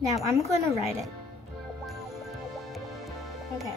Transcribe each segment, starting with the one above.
Now I'm going to write it. Okay.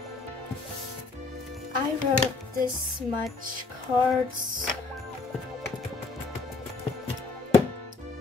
I wrote this much cards.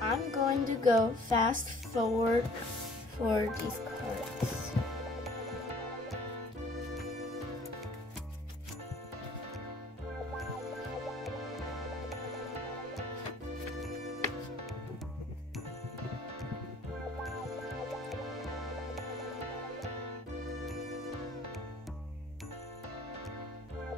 I'm going to go fast forward for these cards.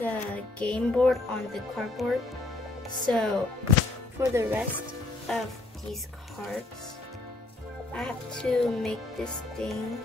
The game board on the cardboard. So for the rest of these cards, I have to make this thing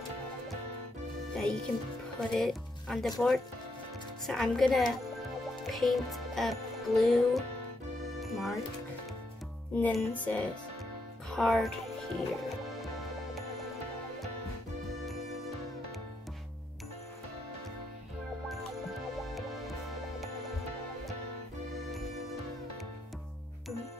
that you can put it on the board. So I'm gonna paint a blue mark and then says card here.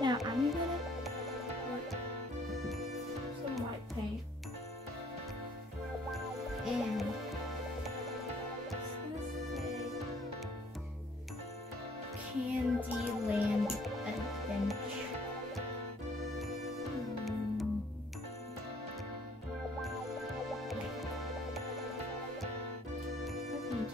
Now I'm gonna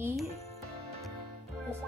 E is. Is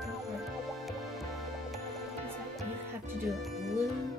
that you have to do blue.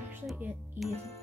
Actually, it isn't.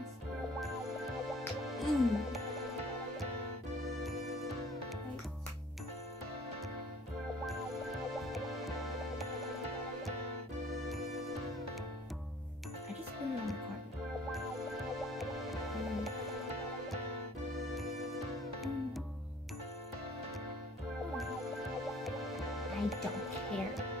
I don't care.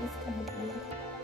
I don't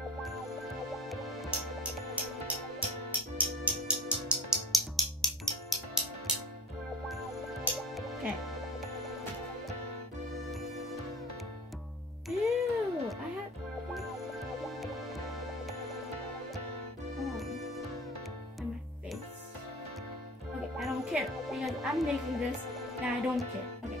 care because I'm making this and I don't care. Okay.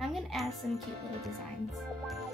I'm gonna add some cute little designs.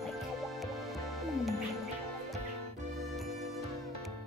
Like, hmm.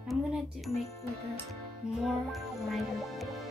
I'm gonna do make like a more lighter blue.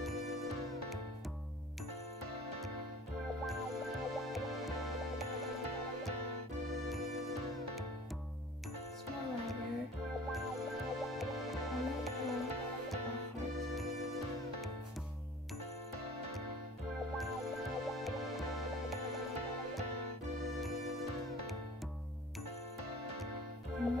Hmm,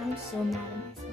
I'm so mad at myself.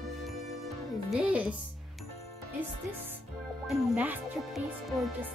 What is this? Is this a masterpiece or just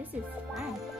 this is fun.